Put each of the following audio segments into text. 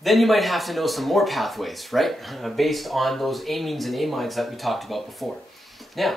then you might have to know some more pathways, right? Uh, based on those amines and amides that we talked about before. Now,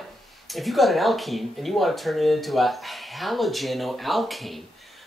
if you've got an alkene and you want to turn it into a halogenoalkane,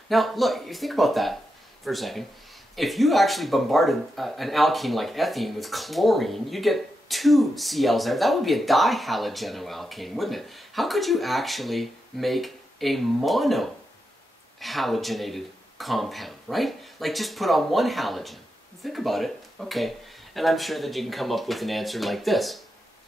now look, you think about that for a second. If you actually bombarded uh, an alkene like ethene with chlorine, you'd get two CLs there. That would be a dihalogenoalkane, wouldn't it? How could you actually make a monohalogenated compound, right? Like just put on one halogen. Think about it. Okay. And I'm sure that you can come up with an answer like this.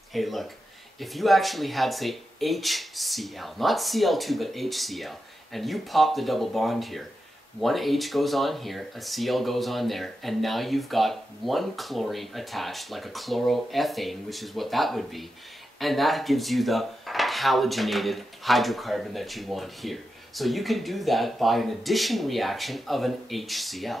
Hey, look, if you actually had, say, HCl, not Cl2, but HCl, and you pop the double bond here, one H goes on here, a Cl goes on there, and now you've got one chlorine attached, like a chloroethane, which is what that would be, and that gives you the halogenated hydrocarbon that you want here. So you can do that by an addition reaction of an HCl,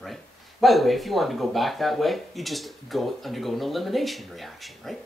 right? By the way, if you wanted to go back that way, you just go undergo an elimination reaction, right?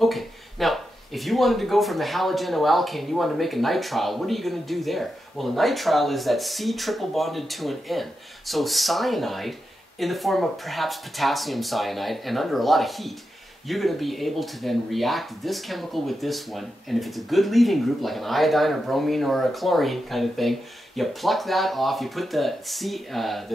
Okay, now if you wanted to go from the halogenoalkane, you wanted to make a nitrile, what are you going to do there? Well, a nitrile is that C triple bonded to an N. So cyanide, in the form of perhaps potassium cyanide, and under a lot of heat, you're going to be able to then react this chemical with this one, and if it's a good leaving group, like an iodine or bromine or a chlorine kind of thing, you pluck that off, you put the, C, uh, the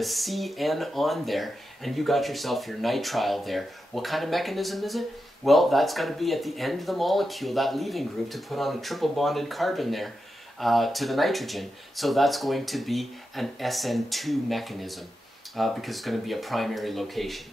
CN on there, and you got yourself your nitrile there. What kind of mechanism is it? Well, that's going to be at the end of the molecule, that leaving group, to put on a triple bonded carbon there uh, to the nitrogen. So that's going to be an SN2 mechanism uh, because it's going to be a primary location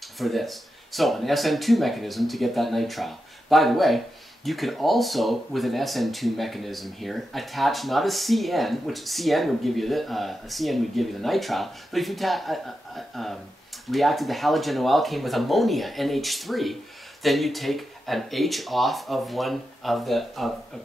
for this. So an SN2 mechanism to get that nitrile. By the way, you could also, with an SN2 mechanism here, attach not a CN, which CN would give you the, uh, a CN would give you the nitrile, but if you uh, uh, uh, um, reacted the halogenoalkane with ammonia, NH3, then you take an H off of one of the,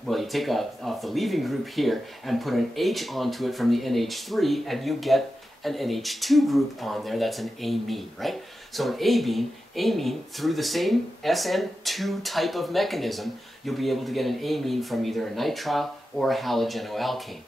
well, you take a, off the leaving group here and put an H onto it from the NH3, and you get an NH2 group on there, that's an amine, right? So an amine, amine, through the same SN2 type of mechanism, you'll be able to get an amine from either a nitrile or a halogenoalkane.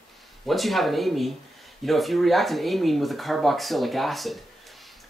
Once you have an amine, you know, if you react an amine with a carboxylic acid,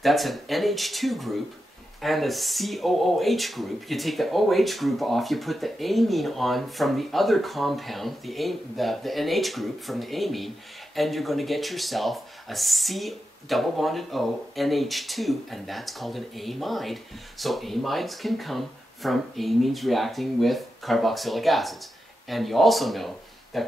that's an NH2 group and a COOH group. You take the OH group off, you put the amine on from the other compound, the, the, the NH group from the amine, and you're going to get yourself a C double bonded O, NH2, and that's called an amide. So amides can come from amines reacting with carboxylic acids. And you also know that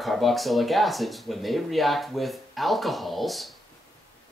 carboxylic acids, when they react with alcohols,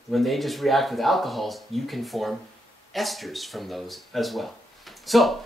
when they just react with alcohols, you can form esters from those as well. So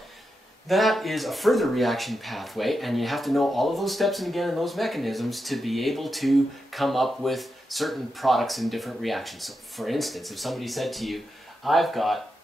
that is a further reaction pathway, and you have to know all of those steps and again and those mechanisms to be able to come up with certain products in different reactions. So for instance, if somebody said to you, I've got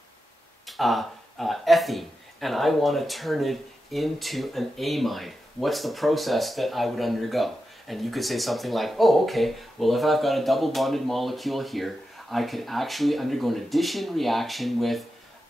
uh, uh, ethene, and I want to turn it into an amide, what's the process that I would undergo? And you could say something like, oh, okay, well, if I've got a double bonded molecule here, I could actually undergo an addition reaction with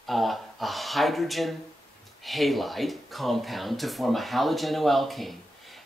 uh, a hydrogen halide compound to form a halogenoalkane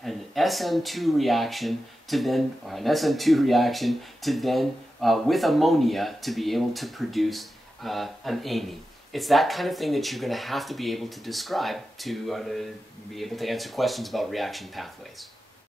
and an SN2 reaction to then, or an SN2 reaction to then, uh, with ammonia to be able to produce uh, an amine. It's that kind of thing that you're going to have to be able to describe to, uh, to be able to answer questions about reaction pathways.